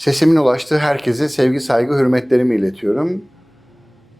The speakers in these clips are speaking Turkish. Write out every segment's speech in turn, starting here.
Sesimin ulaştığı herkese sevgi, saygı, hürmetlerimi iletiyorum.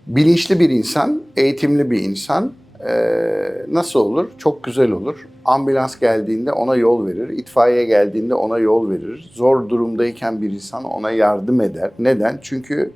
Bilinçli bir insan, eğitimli bir insan eee, nasıl olur? Çok güzel olur. Ambulans geldiğinde ona yol verir, itfaiye geldiğinde ona yol verir. Zor durumdayken bir insan ona yardım eder. Neden? Çünkü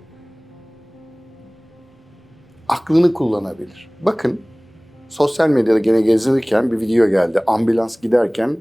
aklını kullanabilir. Bakın sosyal medyada gene gezinirken bir video geldi. Ambulans giderken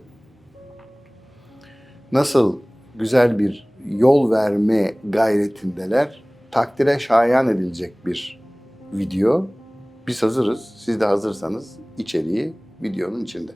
nasıl güzel bir yol verme gayretindeler. Takdire şayan edilecek bir video. Biz hazırız. Siz de hazırsanız içeriği videonun içinde.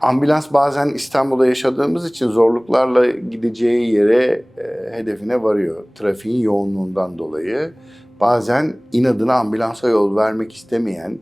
Ambulans bazen İstanbul'da yaşadığımız için zorluklarla gideceği yere e, hedefine varıyor. Trafiğin yoğunluğundan dolayı. Bazen inadına ambulansa yol vermek istemeyen,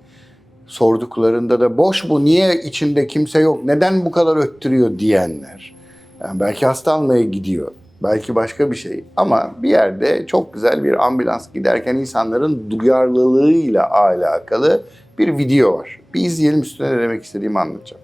sorduklarında da boş bu niye içinde kimse yok neden bu kadar öttürüyor diyenler. Yani belki hasta almaya gidiyor. Belki başka bir şey. Ama bir yerde çok güzel bir ambulans giderken insanların duyarlılığıyla alakalı bir video var. Bir izleyelim üstüne ne demek istediğimi anlatacağım.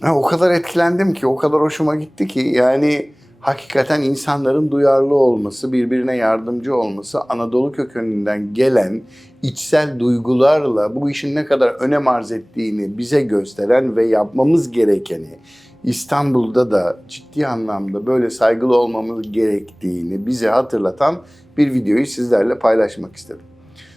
Ha, o kadar etkilendim ki, o kadar hoşuma gitti ki yani hakikaten insanların duyarlı olması, birbirine yardımcı olması, Anadolu kökeninden gelen içsel duygularla bu işin ne kadar önem arz ettiğini bize gösteren ve yapmamız gerekeni, İstanbul'da da ciddi anlamda böyle saygılı olmamız gerektiğini bize hatırlatan bir videoyu sizlerle paylaşmak istedim.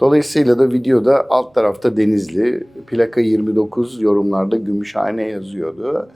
Dolayısıyla da videoda alt tarafta Denizli, plaka 29 yorumlarda Gümüşhane yazıyordu.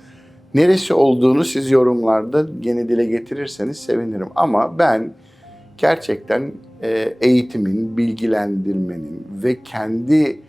Neresi olduğunu siz yorumlarda gene dile getirirseniz sevinirim. Ama ben gerçekten e, eğitimin, bilgilendirmenin ve kendi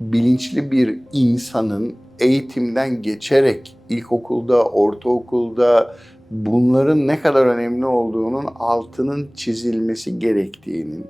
bilinçli bir insanın eğitimden geçerek ilkokulda, ortaokulda bunların ne kadar önemli olduğunun altının çizilmesi gerektiğinin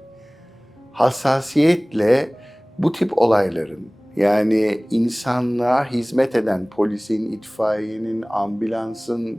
hassasiyetle bu tip olayların yani insanlığa hizmet eden polisin, itfaiyenin, ambulansın,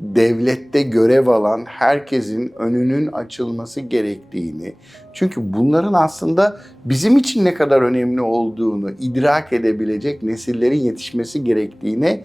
devlette görev alan herkesin önünün açılması gerektiğini, çünkü bunların aslında bizim için ne kadar önemli olduğunu idrak edebilecek nesillerin yetişmesi gerektiğine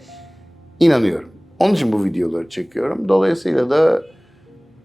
inanıyorum. Onun için bu videoları çekiyorum. Dolayısıyla da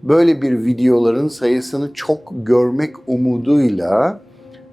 böyle bir videoların sayısını çok görmek umuduyla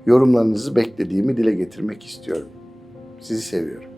yorumlarınızı beklediğimi dile getirmek istiyorum. Sizi seviyorum.